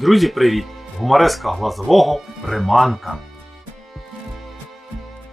Друзі, привіт! Гумореска глазового приманка.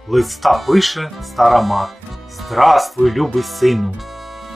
Листа пише стара мати. Здравствуй, любий сину.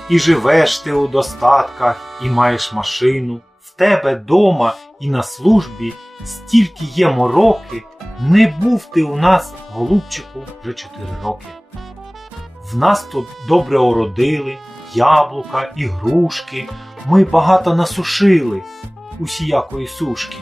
І живеш ти у достатках, і маєш машину. В тебе дома і на службі стільки є мороки. Не був ти у нас, голубчику, вже чотири роки. В нас тут добре ородили, яблука і грушки. Ми багато насушили усіякої сушки.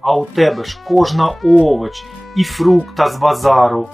А у тебе ж кожна овоч і фрукта з базару.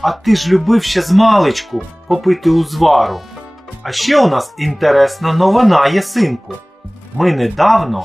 А ти ж любив ще з маличку попити узвару. А ще у нас інтересна новина є, синку. Ми недавно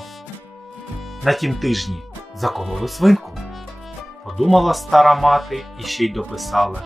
на тім тижні закололи свинку. Подумала стара мати і ще й дописала.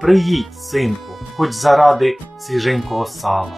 Приїдь, синку, хоч заради свіженького сала.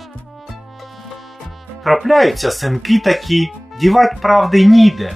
Трапляються синки такі, дівать правди ніде,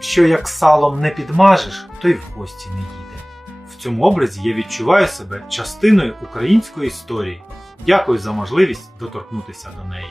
що як салом не підмажеш, то й в гості не їде. В цьому образі я відчуваю себе частиною української історії. Дякую за можливість доторкнутися до неї.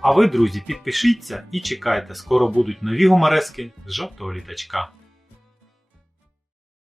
А ви, друзі, підпишіться і чекайте, скоро будуть нові гуморески з жовтого літачка.